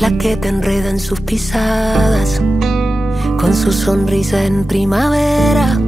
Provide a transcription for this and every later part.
la que te enreda en sus pisadas, con su sonrisa en primavera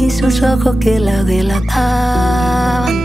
y sus ojos que la delataban.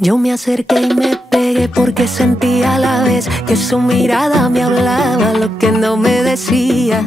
Yo me acerqué y me pegué porque sentía a la vez que su mirada me hablaba lo que no me decía.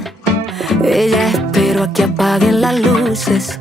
Ella esperó a que apaguen las luces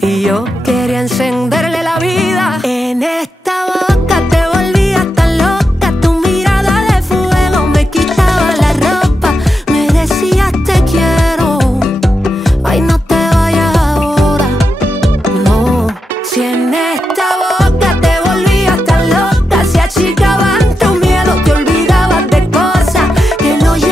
y yo quería encenderle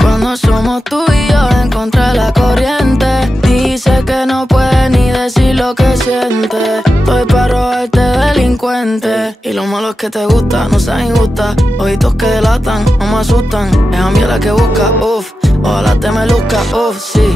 Cuando somos tú y yo en contra de la corriente. Dice que no puede ni decir lo que siente. Estoy para robarte delincuente. Y lo malo es que te gusta, no seas injusta. Ojitos que delatan, no me asustan. Es a mí la que busca, uff. Ojalá te me luzca, uff, sí.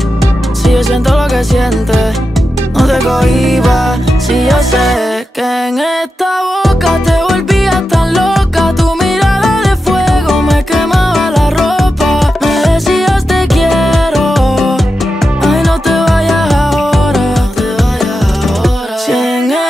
Si yo siento lo que sientes, no te cohibas. Si yo sé que en esta voy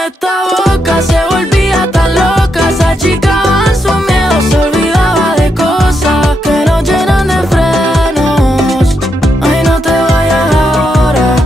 esta boca se volvía tan loca. Esa chica avanzó miedo, se olvidaba de cosas Que nos llenan de frenos. Ay, no te vayas ahora.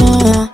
Mm.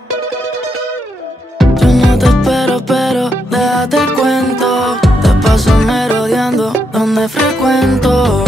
Yo no te espero, pero déjate el cuento. Te paso merodeando donde frecuento.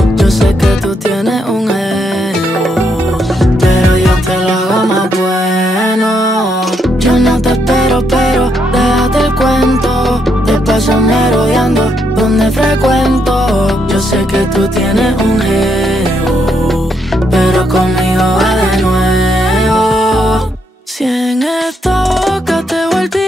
donde frecuento. Yo sé que tú tienes un geo, pero conmigo va de nuevo. Si en esta boca te volví